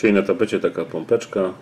Czyli na tapecie taka pompeczka.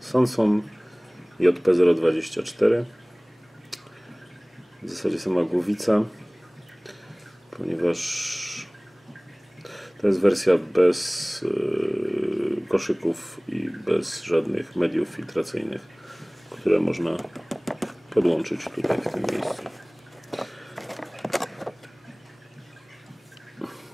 Sanson JP024 w zasadzie sama głowica ponieważ to jest wersja bez yy, koszyków i bez żadnych mediów filtracyjnych które można podłączyć tutaj w tym miejscu.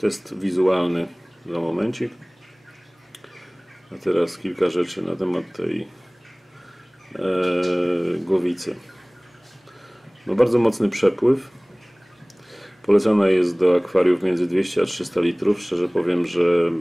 Test wizualny za momencik a teraz kilka rzeczy na temat tej e, głowicy. No bardzo mocny przepływ. Polecana jest do akwariów między 200 a 300 litrów. Szczerze powiem, że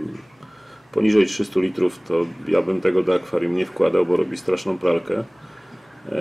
poniżej 300 litrów to ja bym tego do akwarium nie wkładał, bo robi straszną pralkę. E,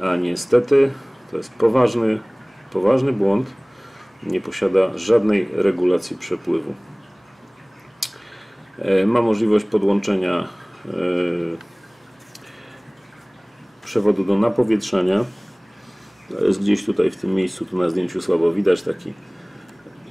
a niestety to jest poważny, poważny błąd. Nie posiada żadnej regulacji przepływu. E, ma możliwość podłączenia e, przewodu do napowietrzania. Jest gdzieś tutaj w tym miejscu, tu na zdjęciu słabo widać taki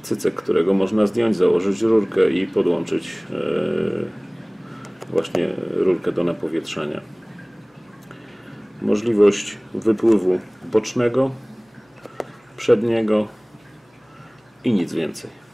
cycek, którego można zdjąć, założyć rurkę i podłączyć e, właśnie rurkę do napowietrzania. Możliwość wypływu bocznego, przedniego i nic więcej.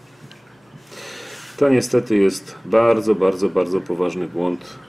To niestety jest bardzo, bardzo, bardzo poważny błąd,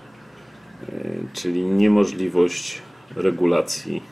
czyli niemożliwość regulacji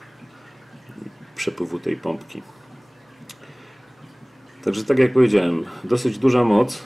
przepływu tej pompki. Także tak jak powiedziałem, dosyć duża moc.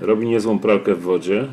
Robi niezłą pralkę w wodzie.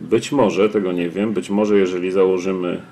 Być może, tego nie wiem, być może jeżeli założymy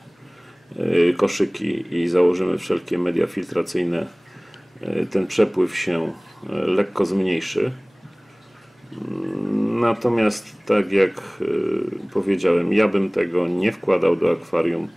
koszyki i założymy wszelkie media filtracyjne, ten przepływ się lekko zmniejszy. Natomiast tak jak powiedziałem, ja bym tego nie wkładał do akwarium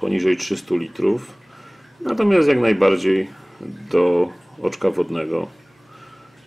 poniżej 300 litrów. Natomiast jak najbardziej do oczka wodnego,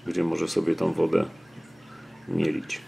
gdzie może sobie tą wodę mielić.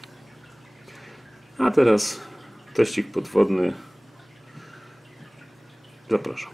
A teraz teścik podwodny. Zapraszam.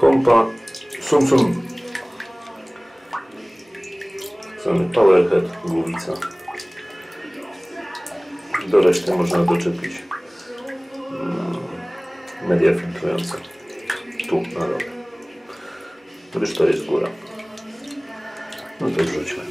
Pompa Sum Sum. Mamy Powerhead głowica. Do reszty można doczepić media filtrujące. Tu na dole. Gdyż to jest góra. No to wrzućmy.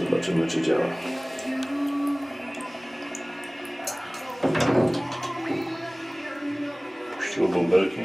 Zobaczymy czy działa. Puściło bąbelki.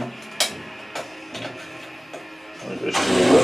Ale to jeszcze nie.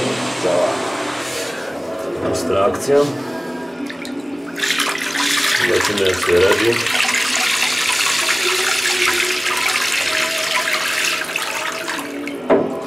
Ostra akcja. Zobaczymy jak sobie radzi.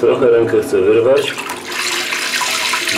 Trochę rękę chcę wyrwać.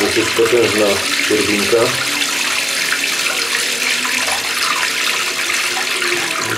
Dosyć potężna turbinka.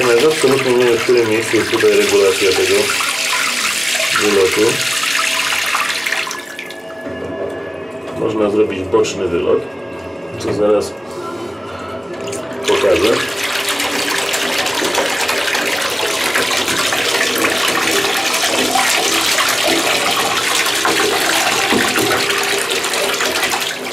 Natomiast nie wiem w którym miejscu jest tutaj regulacja tego wylotu. Można zrobić boczny wylot, co zaraz pokażę.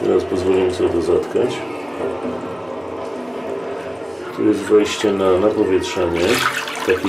Teraz pozwolimy sobie to zatkać. Tu jest wejście na napowietrzanie. Taki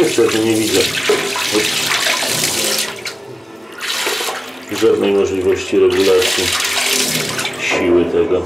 I niestety nie widzę żadnej możliwości regulacji siły tego.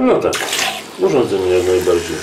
No tak, urządzenie jak najbardziej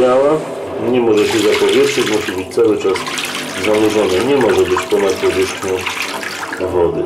działa. Nie może się zapowietrzyć, musi być cały czas zanurzone. Nie może być ponad powierzchnią wody.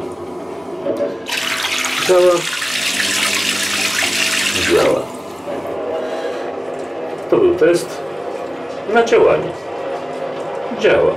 Działa. Działa. To był test na działanie. Działa.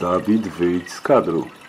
Dawid wyjdź z kadru.